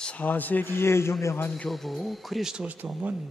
4세기의 유명한 교부 크리스토스톰은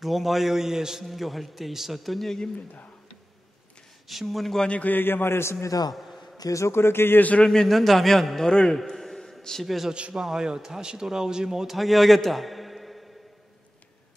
로마에 의해 순교할 때 있었던 얘기입니다. 신문관이 그에게 말했습니다. 계속 그렇게 예수를 믿는다면 너를 집에서 추방하여 다시 돌아오지 못하게 하겠다.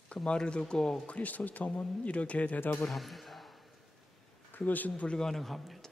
그 말을 듣고 크리스토스톰은 이렇게 대답을 합니다. 그것은 불가능합니다.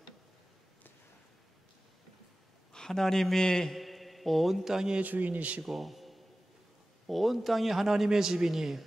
하나님이 온 땅의 주인이시고 온 땅이 하나님의 집이니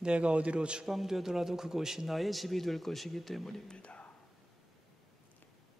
내가 어디로 추방되더라도 그곳이 나의 집이 될 것이기 때문입니다.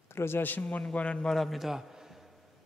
그러자 신문관은 말합니다.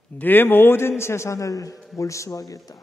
내 모든 재산을 몰수하겠다.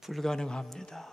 불가능합니다.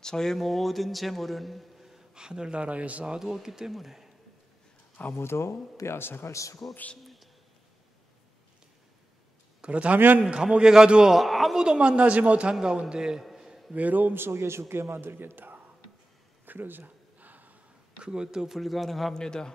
저의 모든 재물은 하늘나라에 쌓아두었기 때문에 아무도 빼앗아갈 수가 없습니다. 그렇다면 감옥에 가두어 아무도 만나지 못한 가운데 외로움 속에 죽게 만들겠다. 그러자 그것도 불가능합니다.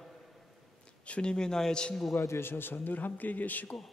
주님이 나의 친구가 되셔서 늘 함께 계시고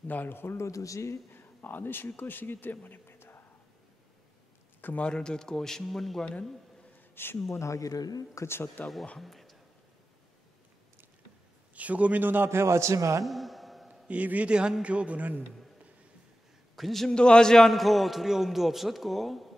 날 홀로 두지 않으실 것이기 때문입니다. 그 말을 듣고 신문관은 신문하기를 그쳤다고 합니다. 죽음이 눈앞에 왔지만 이 위대한 교부는 근심도 하지 않고 두려움도 없었고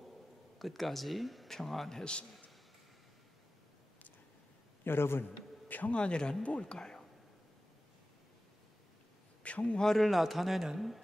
끝까지 평안했습니다. 여러분, 평안이란 뭘까요? 평화를 나타내는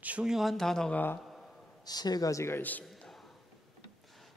중요한 단어가 세 가지가 있습니다.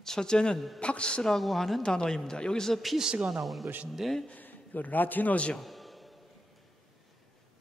첫째는 팍스라고 하는 단어입니다. 여기서 피스가 나온 것인데, 이거 라틴어죠.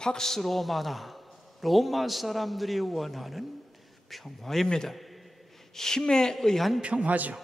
팍스 로마나 로마 사람들이 원하는 평화입니다. 힘에 의한 평화죠.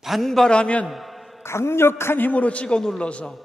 반발하면 강력한 힘으로 찍어 눌러서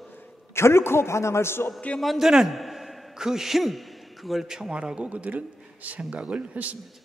결코 반항할 수 없게 만드는 그 힘, 그걸 평화라고 그들은 생각을 했습니다.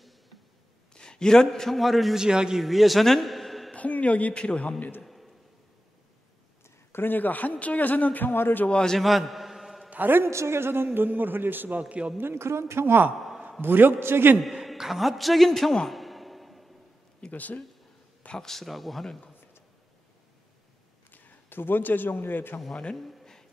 이런 평화를 유지하기 위해서는 폭력이 필요합니다. 그러니까 한쪽에서는 평화를 좋아하지만 다른 쪽에서는 눈물 흘릴 수밖에 없는 그런 평화, 무력적인, 강압적인 평화. 이것을 박스라고 하는 겁니다. 두 번째 종류의 평화는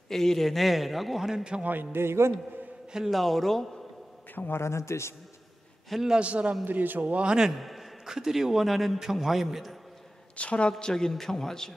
에이레네라고 하는 평화인데 이건 헬라어로 평화라는 뜻입니다. 헬라 사람들이 좋아하는 그들이 원하는 평화입니다. 철학적인 평화죠.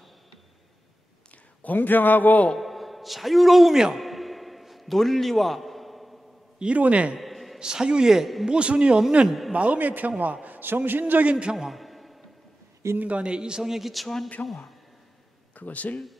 공평하고 자유로우며 논리와 이론의 사유에 모순이 없는 마음의 평화, 정신적인 평화, 인간의 이성에 기초한 평화, 그것을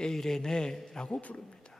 에이레네라고 부릅니다.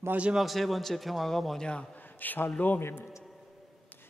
마지막 세 번째 평화가 뭐냐? 샬롬입니다.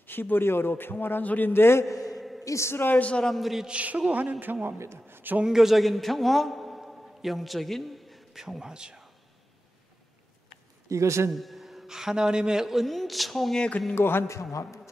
히브리어로 평화란 소리인데 이스라엘 사람들이 추구하는 평화입니다. 종교적인 평화, 영적인 평화죠. 이것은 하나님의 은총에 근거한 평화입니다.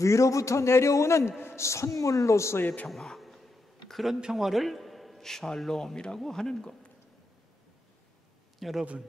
위로부터 내려오는 선물로서의 평화. 그런 평화를 샬롬이라고 하는 겁니다. 여러분,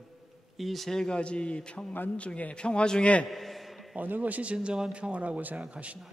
이 세 가지 평안 중에, 평화 중에 어느 것이 진정한 평화라고 생각하시나요?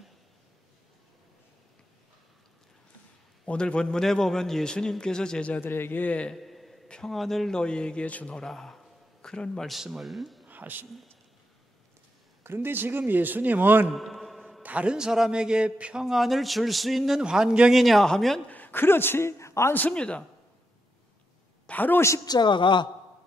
오늘 본문에 보면 예수님께서 제자들에게 평안을 너희에게 주노라. 그런 말씀을 하십니다. 그런데 지금 예수님은 다른 사람에게 평안을 줄 수 있는 환경이냐 하면 그렇지 않습니다. 바로 십자가가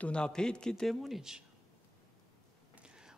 눈앞에 있기 때문이죠.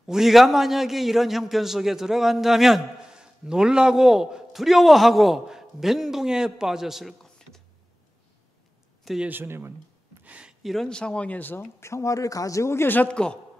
우리가 만약에 이런 형편 속에 들어간다면 놀라고 두려워하고 멘붕에 빠졌을 겁니다. 근데 예수님은 이런 상황에서 평화를 가지고 계셨고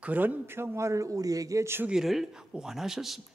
그런 평화를 우리에게 주기를 원하셨습니다.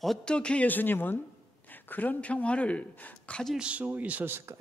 어떻게 예수님은 그런 평화를 가질 수 있었을까요?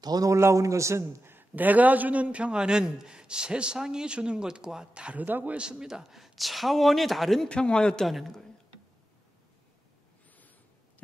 더 놀라운 것은 내가 주는 평화는 세상이 주는 것과 다르다고 했습니다. 차원이 다른 평화였다는 거예요.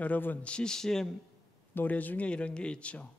여러분, CCM 노래 중에 이런 게 있죠.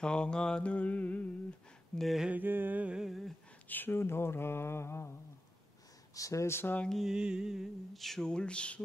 평안을 내게 주노라. 세상이 줄 수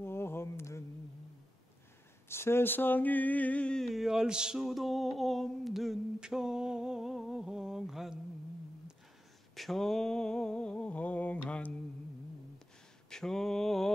없는 세상이 알 수도 없는 평안 평안 평안.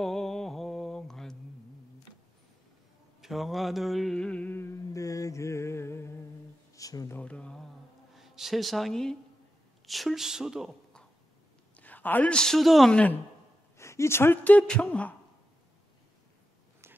평안을 내게 주노라 세상이 줄 수도 없고 알 수도 없는 이 절대 평화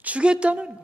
주겠다는.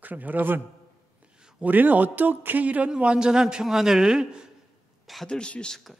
그럼 여러분 우리는 어떻게 이런 완전한 평안을 받을 수 있을까요?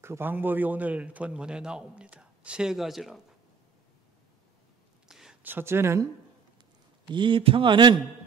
그 방법이 오늘 본문에 나옵니다. 세 가지라고. 첫째는 이 평안은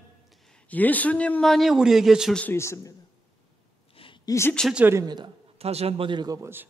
예수님만이 우리에게 줄 수 있습니다. 27절입니다. 다시 한번 읽어보죠.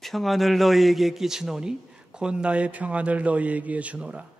평안을 너희에게 끼치노니 곧 나의 평안을 너희에게 주노라.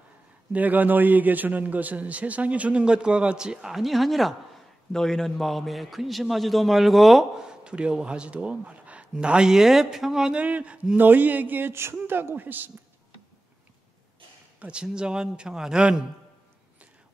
내가 너희에게 주는 것은 세상이 주는 것과 같지 아니하니라. 너희는 마음에 근심하지도 말고 두려워하지도 말라. 나의 평안을 너희에게 준다고 했습니다. 그러니까 진정한 평안은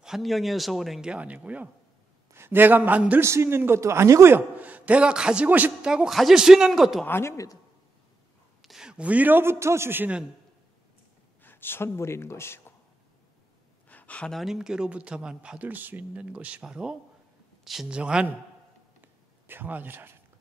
환경에서 오는 게 아니고요. 내가 만들 수 있는 것도 아니고요. 내가 가지고 싶다고 가질 수 있는 것도 아닙니다. 위로부터 주시는 선물인 것이고 하나님께로부터만 받을 수 있는 것이 바로 진정한 평안이라는 것.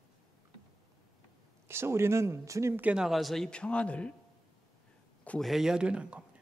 그래서 우리는 주님께 나가서 이 평안을 구해야 되는 겁니다.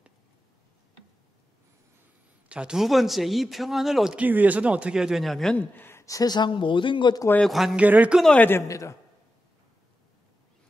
자, 두 번째, 이 평안을 얻기 위해서는 어떻게 해야 되냐면 세상 모든 것과의 관계를 끊어야 됩니다.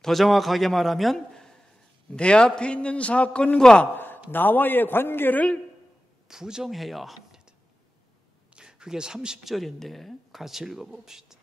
더 정확하게 말하면 내 앞에 있는 사건과 나와의 관계를 부정해야 합니다. 그게 30절인데 같이 읽어봅시다.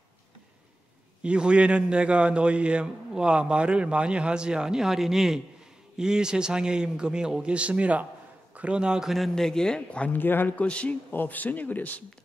이후에는 내가 너희와 말을 많이 하지 아니하리니 이 세상의 임금이 오겠음이라 그러나 그는 내게 관계할 것이 없으니 그랬습니다.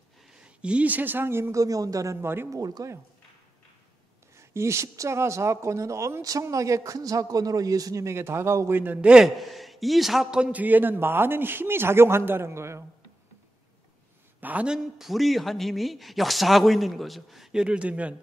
이 세상 임금이 온다는 말이 뭘까요? 이 십자가 사건은 엄청나게 큰 사건으로 예수님에게 다가오고 있는데 이 사건 뒤에는 많은 힘이 작용한다는 거예요. 많은 불의한 힘이 역사하고 있는 거죠. 예를 들면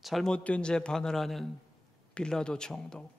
잘못된 재판을 하는 빌라도 총독,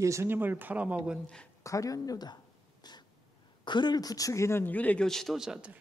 예수님을 팔아먹은 가련 유다, 그를 부추기는 유대교 지도자들,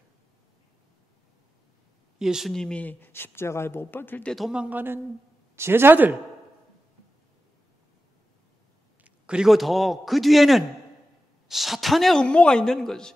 예수님이 십자가에 못 박힐 때 도망가는 제자들, 그리고 더 그 뒤에는 사탄의 음모가 있는 거죠.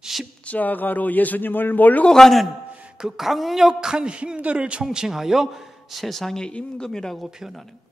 십자가로 예수님을 몰고 가는 그 강력한 힘들을 총칭하여 세상의 임금이라고 표현하는 거예요.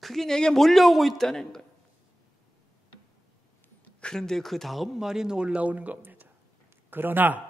그게 내게 몰려오고 있다는 거예요. 그런데 그 다음 말이 놀라운 겁니다. 그러나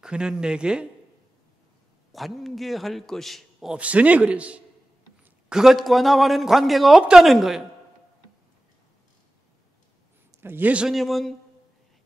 그는 내게 관계할 것이 없으니 그랬어요. 그것과 나와는 관계가 없다는 거예요. 예수님은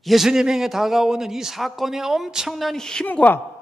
예수님에게 다가오는 이 사건의 엄청난 힘과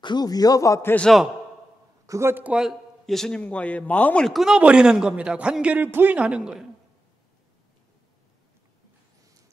그 위협 앞에서 그것과 예수님과의 마음을 끊어버리는 겁니다. 관계를 부인하는 거예요.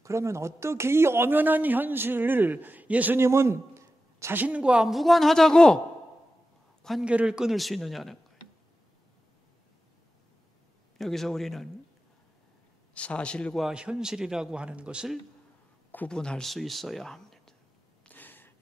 그러면 어떻게 이 엄연한 현실을 예수님은 자신과 무관하다고 관계를 끊을 수 있느냐는 거예요. 여기서 우리는 사실과 현실이라고 하는 것을 구분할 수 있어야 합니다.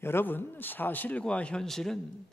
여러분, 사실과 현실은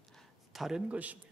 다른 것입니다.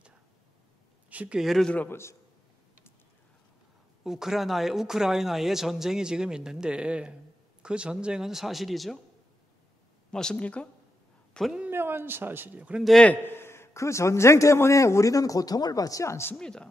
쉽게 예를 들어보세요. 우크라이나에, 우크라이나에 전쟁이 지금 있는데 그 전쟁은 사실이죠? 맞습니까? 분명한 사실이에요. 그런데 그 전쟁 때문에 우리는 고통을 받지 않습니다.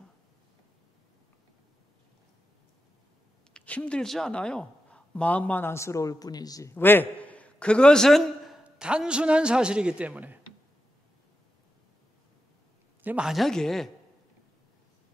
힘들지 않아요. 마음만 안쓰러울 뿐이지. 왜? 그것은 단순한 사실이기 때문에. 만약에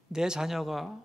내 자녀가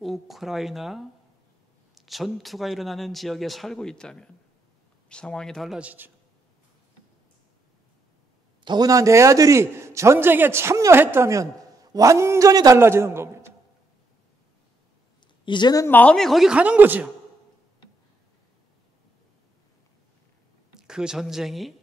우크라이나 전투가 일어나는 지역에 살고 있다면 상황이 달라지죠. 더구나 내 아들이 전쟁에 참여했다면 완전히 달라지는 겁니다. 이제는 마음이 거기 가는 거죠. 그 전쟁이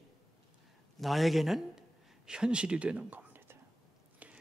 나에게는 현실이 되는 겁니다.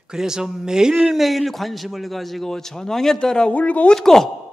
그래서 매일매일 관심을 가지고 전황에 따라 울고 웃고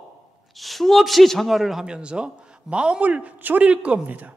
수없이 전화를 하면서 마음을 졸일 겁니다.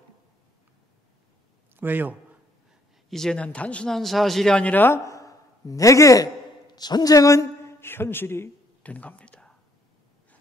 왜요? 이제는 단순한 사실이 아니라 내게 전쟁은 현실이 된 겁니다.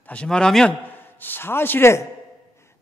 다시 말하면 사실에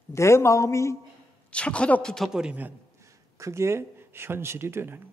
내 마음이 철커덕 붙어버리면 그게 현실이 되는 거예요.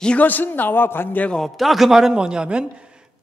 이것은 나와 관계가 없다. 그 말은 뭐냐면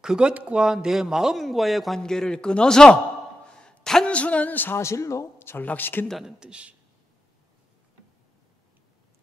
그것과 내 마음과의 관계를 끊어서 단순한 사실로 전락시킨다는 뜻이.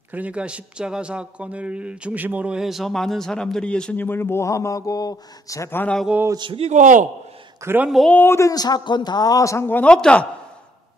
그러니까 십자가 사건을 중심으로 해서 많은 사람들이 예수님을 모함하고 재판하고 죽이고 그런 모든 사건 다 상관없다.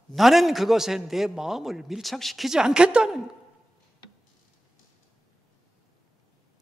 나는 그것에 내 마음을 밀착시키지 않겠다는 거.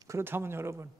그렇다면 여러분,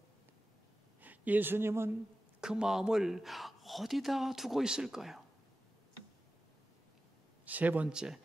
예수님은 그 마음을 어디다 두고 있을까요? 세 번째,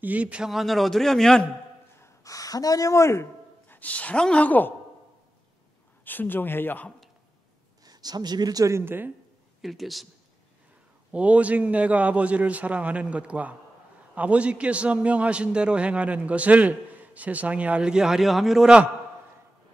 이 평안을 얻으려면 하나님을 사랑하고 순종해야 합니다. 31절인데 읽겠습니다. 오직 내가 아버지를 사랑하는 것과 아버지께서 명하신 대로 행하는 것을 세상이 알게 하려 함이로라.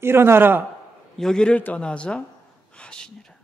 일어나라 여기를 떠나자 하시니라.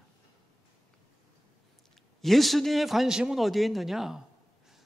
예수님의 관심은 어디에 있느냐?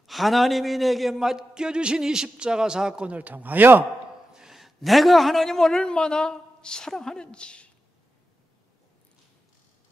하나님이 내게 맡겨주신 이 십자가 사건을 통하여 내가 하나님을 얼마나 사랑하는지,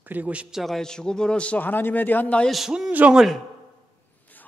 그리고 십자가의 죽음으로써 하나님에 대한 나의 순종을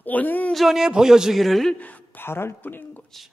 온전히 보여주기를 바랄 뿐인 거지.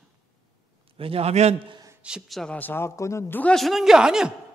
왜냐하면 십자가 사건은 누가 주는 게 아니야.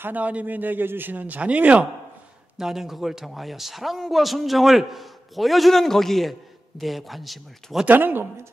하나님이 내게 주시는 잔이며 나는 그걸 통하여 사랑과 순종을 보여주는 거기에 내 관심을 두었다는 겁니다.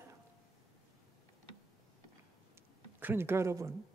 그러니까 여러분,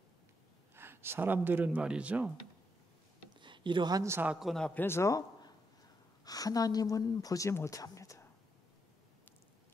사람들은 말이죠. 이러한 사건 앞에서 하나님은 보지 못합니다.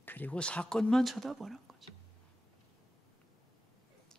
그리고 사건만 쳐다보는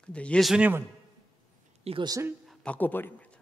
근데 예수님은 이것을 바꿔버립니다.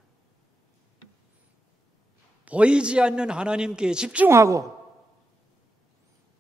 보이지 않는 하나님께 집중하고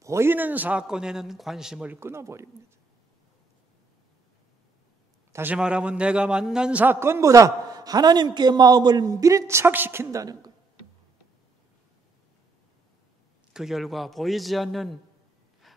보이는 사건에는 관심을 끊어버립니다. 다시 말하면 내가 만난 사건보다 하나님께 마음을 밀착시킨다는 것. 그 결과 보이지 않는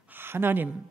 하나님,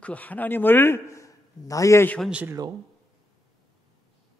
그 하나님을 나의 현실로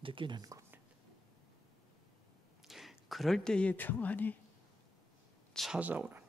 느끼는 겁니다. 그럴 때의 평안이 찾아오는 거예요.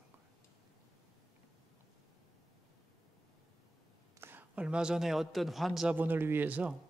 얼마 전에 어떤 환자분을 위해서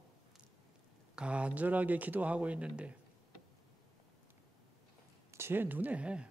간절하게 기도하고 있는데 제 눈에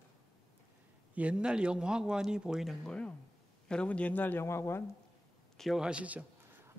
옛날 영화관이 보이는 거예요. 여러분 옛날 영화관 기억하시죠?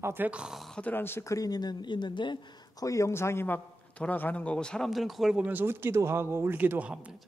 앞에 커다란 스크린이 있는데 거기 영상이 막 돌아가는 거고 사람들은 그걸 보면서 웃기도 하고 울기도 합니다.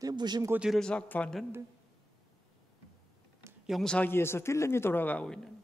근데 무심코 뒤를 싹 봤는데 영사기에서 필름이 돌아가고 있는.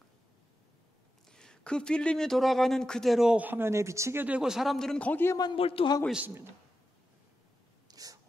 그 필름이 돌아가는 그대로 화면에 비치게 되고 사람들은 거기에만 몰두하고 있습니다.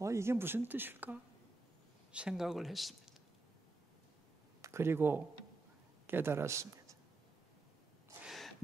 어, 이게 무슨 뜻일까? 생각을 했습니다. 그리고 깨달았습니다.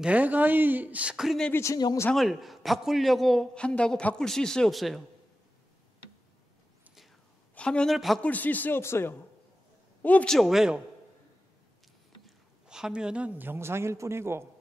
내가 이 스크린에 비친 영상을 바꾸려고 한다고 바꿀 수 있어요, 없어요? 화면을 바꿀 수 있어요, 없어요? 없죠. 왜요? 화면은 영상일 뿐이고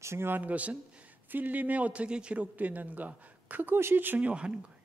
중요한 것은 필름에 어떻게 기록되는가 그것이 중요한 거예요.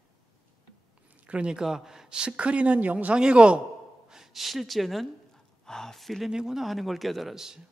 그러니까 스크린은 영상이고 실제는 아, 필름이구나 하는 걸 깨달았어요.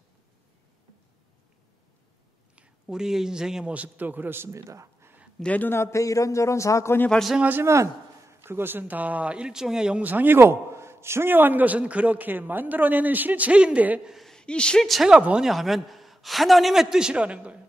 우리의 인생의 모습도 그렇습니다. 내 눈앞에 이런저런 사건이 발생하지만 그것은 다 일종의 영상이고 중요한 것은 그렇게 만들어내는 실체인데 이 실체가 뭐냐 하면 하나님의 뜻이라는 거예요.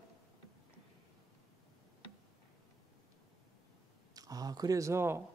아, 그래서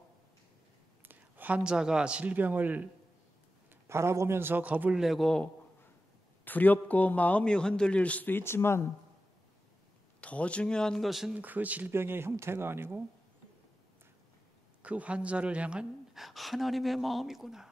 환자가 질병을 바라보면서 겁을 내고 두렵고 마음이 흔들릴 수도 있지만 더 중요한 것은 그 질병의 형태가 아니고 그 환자를 향한 하나님의 마음이구나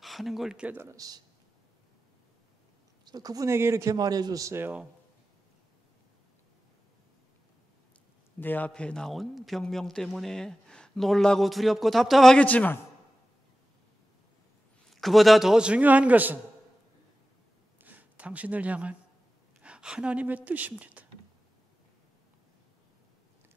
하는 걸 깨달았어요. 그분에게 이렇게 말해 줬어요. 내 앞에 나온 병명 때문에 놀라고 두렵고 답답하겠지만 그보다 더 중요한 것은 당신을 향한 하나님의 뜻입니다.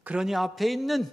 그러니 앞에 있는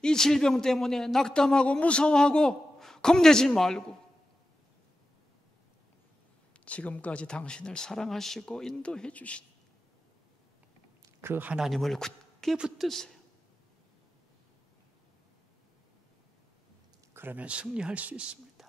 이 질병 때문에 낙담하고 무서워하고 겁내지 말고 지금까지 당신을 사랑하시고 인도해 주신 그 하나님을 굳게 붙드세요. 그러면 승리할 수 있습니다.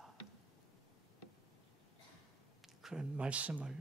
그런 말씀을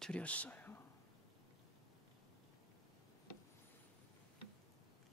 드렸어요.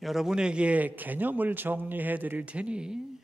여러분에게 개념을 정리해 드릴 테니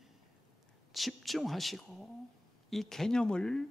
집중하시고 이 개념을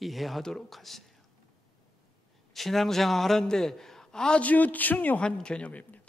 이해하도록 하세요. 신앙생활 하는데 아주 중요한 개념입니다.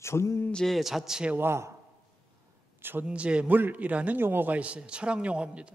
존재 자체와 존재물이라는 용어가 있어요. 철학 용어입니다.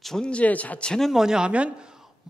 존재 자체는 뭐냐 하면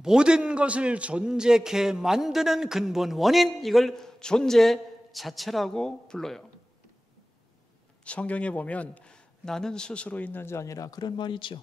모든 것을 존재케 만드는 근본 원인 이걸 존재 자체라고 불러요. 성경에 보면 나는 스스로 있는 자 아니라 그런 말이 있죠.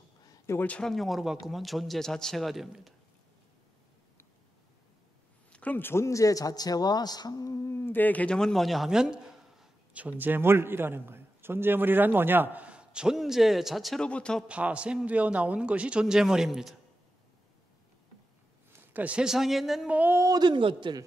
이걸 철학 용어로 바꾸면 존재 자체가 됩니다. 그럼 존재 자체와 상대 개념은 뭐냐 하면 존재물이라는 거예요. 존재물이란 뭐냐? 존재 자체로부터 파생되어 나온 것이 존재물입니다. 그러니까 세상에 있는 모든 것들,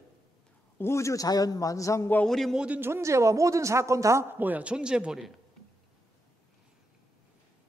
우주 자연 만상과 우리 모든 존재와 모든 사건 다 뭐야? 존재물이에요.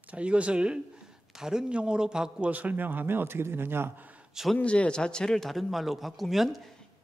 자, 이것을 다른 용어로 바꾸어 설명하면 어떻게 되느냐? 존재 자체를 다른 말로 바꾸면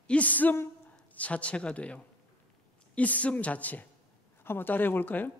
있음 자체가 돼요. 있음 자체. 한번 따라해 볼까요?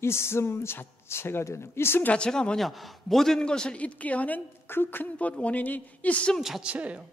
있음 자체 가 되는 거. 있음 자체가 뭐냐? 모든 것을 있게 하는 그 근본 원인이 있음 자체예요.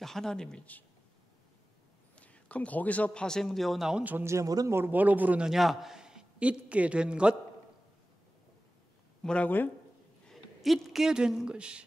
하나님이지. 그럼 거기서 파생되어 나온 존재물은 뭐로 부르느냐? 있게 된 것. 뭐라고요? 있게 된 것이.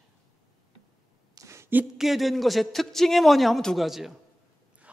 있게 된 것의 특징이 뭐냐 하면 두 가지요.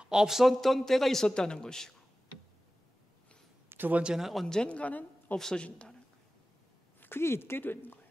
없었던 때가 있었다는 것이고, 두 번째는 언젠가는 없어진다는 거예요. 그게 있게 된 거예요.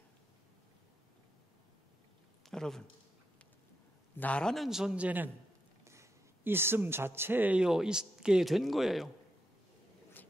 여러분, 나라는 존재는 있음 자체예요. 있게 된 거예요.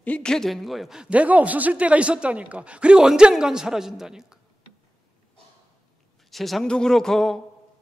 있게 된 거예요. 내가 없었을 때가 있었다니까. 그리고 언젠간 사라진다니까. 세상도 그렇고,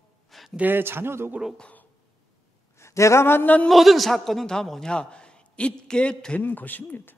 내 자녀도 그렇고, 내가 만난 모든 사건은 다 뭐냐? 있게 된 것입니다.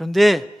그런데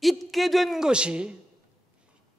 있게 된 것이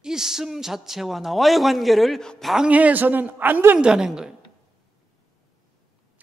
있음 자체와 나와의 관계를 방해해서는 안 된다는 거예요.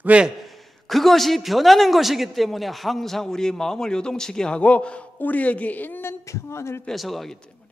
왜? 그것이 변하는 것이기 때문에 항상 우리의 마음을 요동치게 하고 우리에게 있는 평안을 뺏어가기 때문에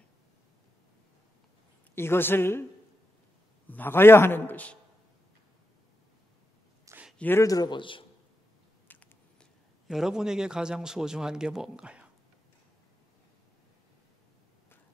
이것을 막아야 하는 것이. 예를 들어보죠. 여러분에게 가장 소중한 게 뭔가요?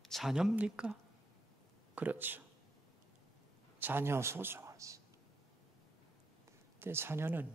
자녀입니까? 그렇죠. 자녀 소중하지. 근데 자녀는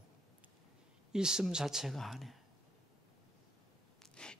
있음 자체가 아니에요.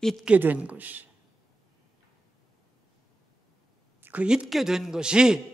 있게 된 것이. 그 있게 된 것이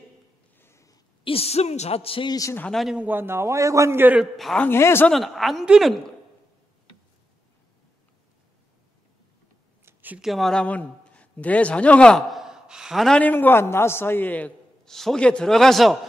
있음 자체이신 하나님과 나와의 관계를 방해해서는 안 되는 거예요. 쉽게 말하면 내 자녀가 하나님과 나 사이에 속에 들어가서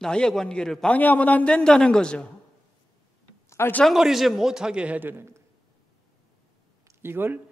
나의 관계를 방해하면 안 된다는 거죠. 알짱거리지 못하게 해야 되는 거예요. 이걸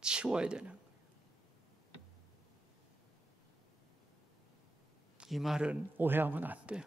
치워야 되는 거예요. 이 말은 오해하면 안 돼요.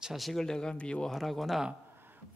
자식을 내가 미워하라거나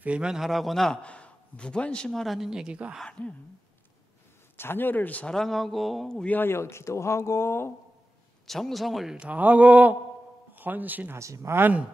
외면하라거나 무관심하라는 얘기가 아니에요. 자녀를 사랑하고 위하여 기도하고 정성을 다하고 헌신하지만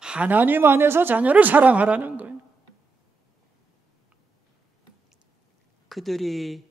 하나님 안에서 자녀를 사랑하라는 거예요. 그들이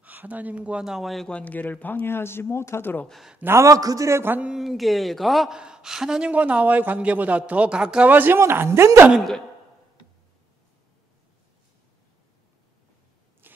하나님과 나와의 관계를 방해하지 못하도록 나와 그들의 관계가 하나님과 나와의 관계보다 더 가까워지면 안 된다는 거예요.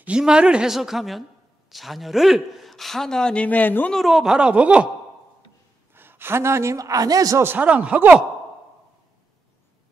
이 말을 해석하면 자녀를 하나님의 눈으로 바라보고 하나님 안에서 사랑하고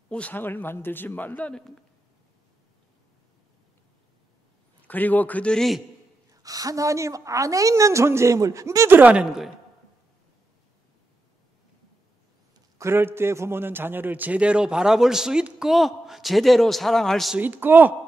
우상을 만들지 말라는 거예요. 그리고 그들이 하나님 안에 있는 존재임을 믿으라는 거예요. 그럴 때 부모는 자녀를 제대로 바라볼 수 있고, 제대로 사랑할 수 있고,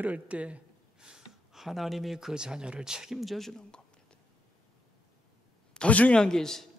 그럴 때 하나님이 그 자녀를 책임져 주는 겁니다. 더 중요한 게 있어요.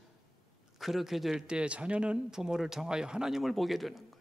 그렇게 될 때 자녀는 부모를 통하여 하나님을 보게 되는 거예요.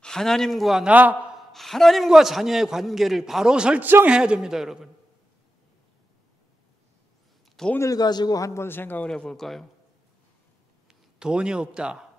하나님과 나, 하나님과 자녀의 관계를 바로 설정해야 됩니다, 여러분. 돈을 가지고 한번 생각을 해볼까요? 돈이 없다.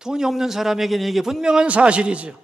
돈이 없는 사람에게는 이게 분명한 사실이죠.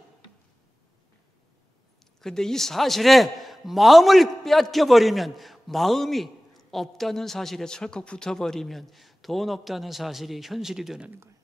근데 이 사실에 마음을 빼앗겨버리면 마음이 없다는 사실에 철컥 붙어버리면 돈 없다는 사실이 현실이 되는 거예요.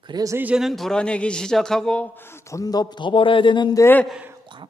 그래서 이제는 불안해기 시작하고 돈더 더 벌어야 되는데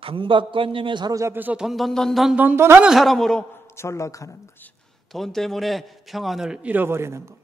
강박관념에 사로잡혀서 돈, 돈, 돈, 돈, 돈, 돈 하는 사람으로 전락하는 거죠. 돈 때문에 평안을 잃어버리는 겁니다.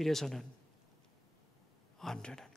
이래서는 안 되는 거예요.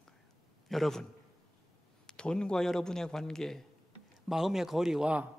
여러분, 돈과 여러분의 관계, 마음의 거리와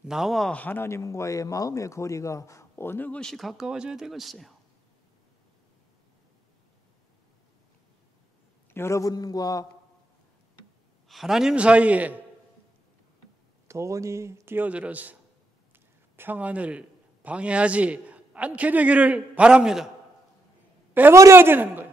나와 하나님과의 마음의 거리가 어느 것이 가까워져야 되겠어요? 여러분과 하나님 사이에 돈이 끼어들어서 평안을 방해하지 않게 되기를 바랍니다. 빼버려야 되는 거예요.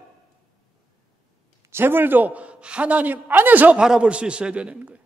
재물도 하나님 안에서 바라볼 수 있어야 되는 거예요.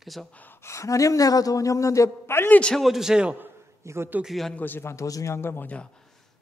그래서 하나님 내가 돈이 없는데 빨리 채워주세요. 이것도 귀한 거지만 더 중요한 건 뭐냐?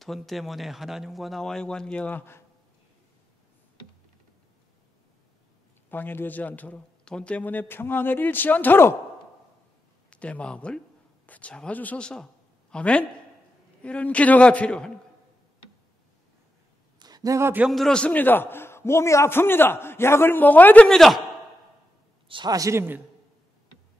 돈 때문에 하나님과 나와의 관계가 방해되지 않도록 돈 때문에 평안을 잃지 않도록 내 마음을 붙잡아 주소서. 아멘. 이런 기도가 필요한 거예요. 내가 병들었습니다. 몸이 아픕니다. 약을 먹어야 됩니다. 사실입니다.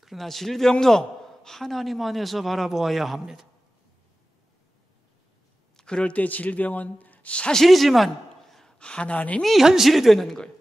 그러나 질병도 하나님 안에서 바라보아야 합니다. 그럴 때 질병은 사실이지만 하나님이 현실이 되는 거예요.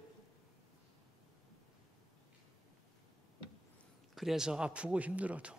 그래서 아프고 힘들어도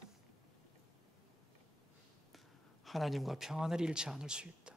하나님과 평안을 잃지 않을 수 있다.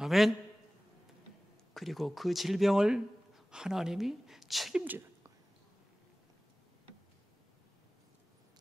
아멘. 그리고 그 질병을 하나님이 책임지는 거예요.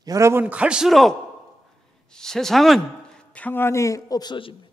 여러분, 갈수록 세상은 평안이 없어집니다.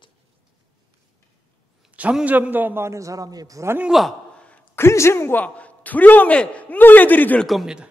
점점 더 많은 사람이 불안과 근심과 두려움의 노예들이 될 겁니다.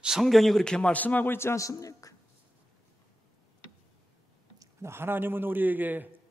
성경이 그렇게 말씀하고 있지 않습니까? 하나님은 우리에게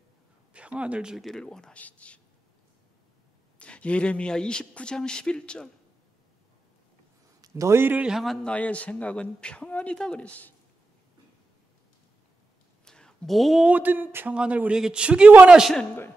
평안을 주기를 원하시지. 예레미야 29장 11절. 너희를 향한 나의 생각은 평안이다 그랬어요. 모든 평안을 우리에게 주기 원하시는 거예요.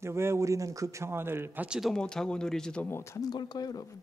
근데 왜 우리는 그 평안을 받지도 못하고 누리지도 못하는 걸까요, 여러분?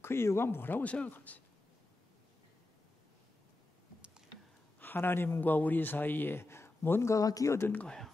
그 이유가 뭐라고 생각하세요? 하나님과 우리 사이에 뭔가가 끼어든 거예요.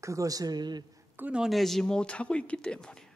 그것을 끊어내지 못하고 있기 때문이에요.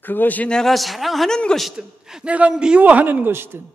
그것이 내가 사랑하는 것이든 내가 미워하는 것이든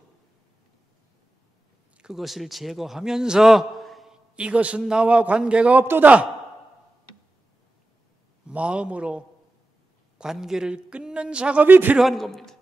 그것을 제거하면서 이것은 나와 관계가 없도다. 마음으로 관계를 끊는 작업이 필요한 겁니다.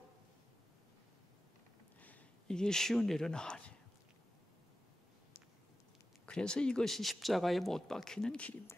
이게 쉬운 일은 아니에요. 그래서 이것이 십자가에 못 박히는 길입니다.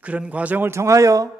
그런 과정을 통하여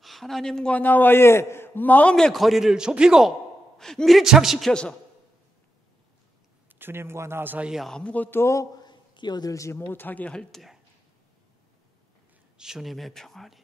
하나님과 나와의 마음의 거리를 좁히고 밀착시켜서 주님과 나 사이에 아무것도 끼어들지 못하게 할 때 주님의 평안이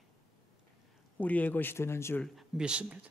우리의 것이 되는 줄 믿습니다.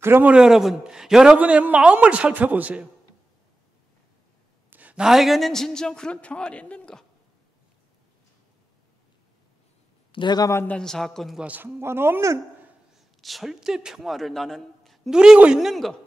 그러므로 여러분, 여러분의 마음을 살펴보세요. 나에게는 진정 그런 평안이 있는가? 내가 만난 사건과 상관없는 절대 평화를 나는 누리고 있는가?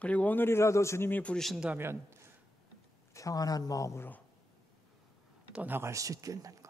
그리고 오늘이라도 주님이 부르신다면 평안한 마음으로 떠나갈 수 있겠는가?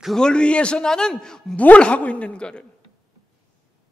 그걸 위해서 나는 뭘 하고 있는가를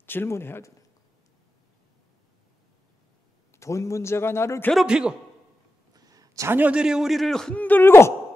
질문해야 되는 돈 문제가 나를 괴롭히고 자녀들이 우리를 흔들고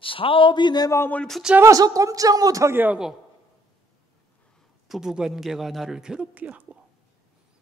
사업이 내 마음을 붙잡아서 꼼짝 못하게 하고 부부관계가 나를 괴롭게 하고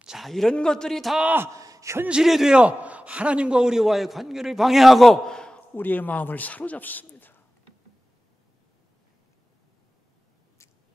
자 이런 것들이 다 현실이 되어 하나님과 우리와의 관계를 방해하고 우리의 마음을 사로잡습니다.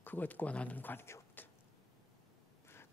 그것과 나는 관계없다.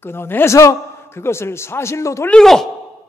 끊어내서 그것을 사실로 돌리고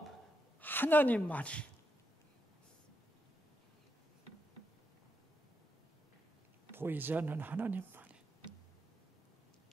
하나님만이 보이지 않는 하나님만이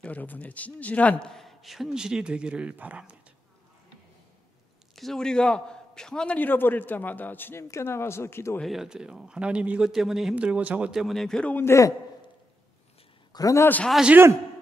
여러분의 진실한 현실이 되기를 바랍니다. 그래서 우리가 평안을 잃어버릴 때마다 주님께 나가서 기도해야 돼요. 하나님 이것 때문에 힘들고 저것 때문에 괴로운데 그러나 사실은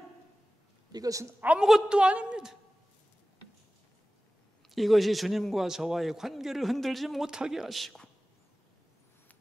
이것은 아무것도 아닙니다. 이것이 주님과 저와의 관계를 흔들지 못하게 하시고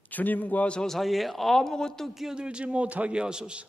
주님과 저 사이에 아무것도 끼어들지 못하게 하소서.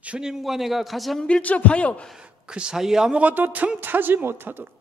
주님과 내가 가장 밀접하여 그 사이에 아무것도 틈타지 못하도록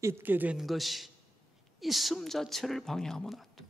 있게 된 것이 있음 자체를 방해하면 안 돼.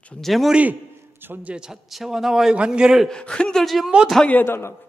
존재물이 존재 자체와 나와의 관계를 흔들지 못하게 해달라고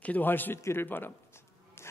기도할 수 있기를 바랍니다.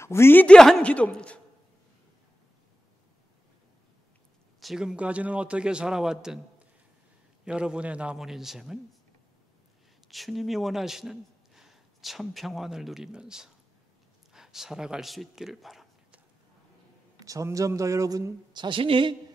위대한 기도입니다. 지금까지는 어떻게 살아왔든 여러분의 남은 인생은 주님이 원하시는 참 평안을 누리면서 살아갈 수 있기를 바랍니다. 점점 더 여러분 자신이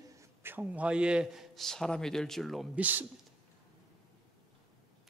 평화의 사람이 될 줄로 믿습니다.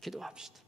기도합시다.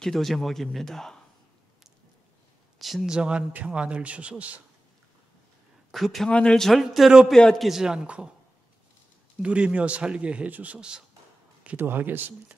기도 제목입니다. 진정한 평안을 주소서. 그 평안을 절대로 빼앗기지 않고 누리며 살게 해 주소서. 기도하겠습니다.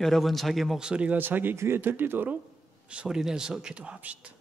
여러분 자기 목소리가 자기 귀에 들리도록 소리내서 기도합시다.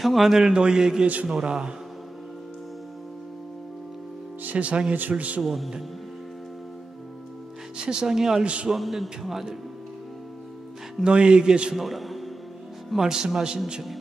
평안을 너희에게 주노라. 세상에 줄 수 없는, 세상에 알 수 없는 평안을 너희에게 주노라. 말씀하신 주님.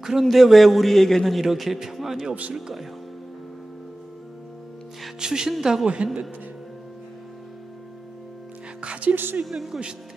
그런데 왜 우리에게는 이렇게 평안이 없을까요? 주신다고 했는데, 가질 수 있는 것인데,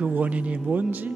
그 원인이 뭔지,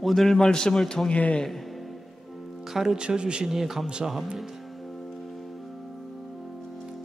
오늘 말씀을 통해 가르쳐 주시니 감사합니다.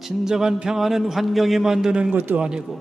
진정한 평안은 환경이 만드는 것도 아니고,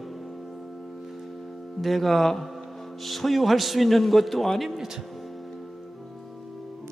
내가 소유할 수 있는 것도 아닙니다.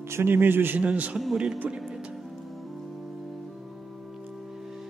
주님이 주시는 선물일 뿐입니다.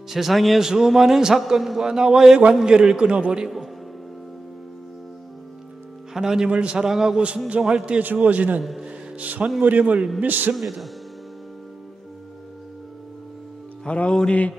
세상의 수많은 사건과 나와의 관계를 끊어버리고 하나님을 사랑하고 순종할 때 주어지는 선물임을 믿습니다. 바라오니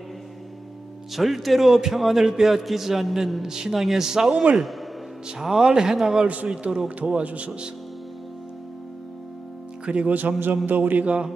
절대로 평안을 빼앗기지 않는 신앙의 싸움을 잘 해나갈 수 있도록 도와주소서. 그리고 점점 더 우리가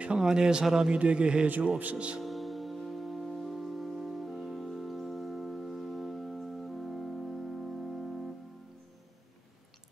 평안의 사람이 되게 해 주옵소서.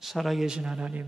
살아계신 하나님,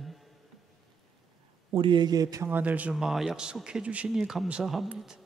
우리에게 평안을 주마 약속해 주시니 감사합니다.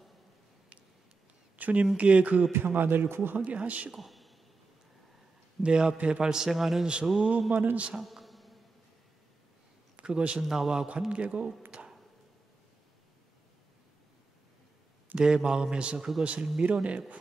주님께 그 평안을 구하게 하시고, 내 앞에 발생하는 수많은 사건, 그것은 나와 관계가 없다. 내 마음에서 그것을 밀어내고,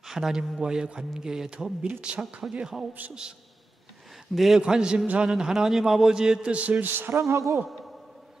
하나님과의 관계에 더 밀착하게 하옵소서. 내 관심사는 하나님 아버지의 뜻을 사랑하고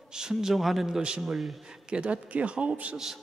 순종하는 것임을 깨닫게 하옵소서.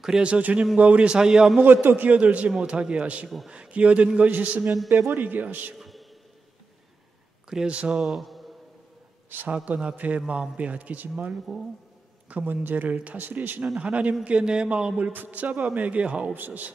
그래서 주님과 우리 사이에 아무것도 끼어들지 못하게 하시고 끼어든 것이 있으면 빼버리게 하시고 그래서 사건 앞에 마음 빼앗기지 말고 그 문제를 다스리시는 하나님께 내 마음을 붙잡아 매게 하옵소서.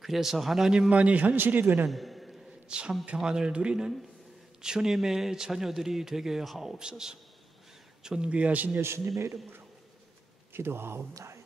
그래서 하나님만이 현실이 되는 참 평안을 누리는 주님의 자녀들이 되게 하옵소서. 존귀하신 예수님의 이름으로 기도하옵나요.